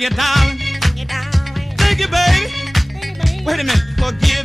Thank you, darling. Thank you, darling. Thank you, baby. Thank you, baby. Wait a minute. Forgive.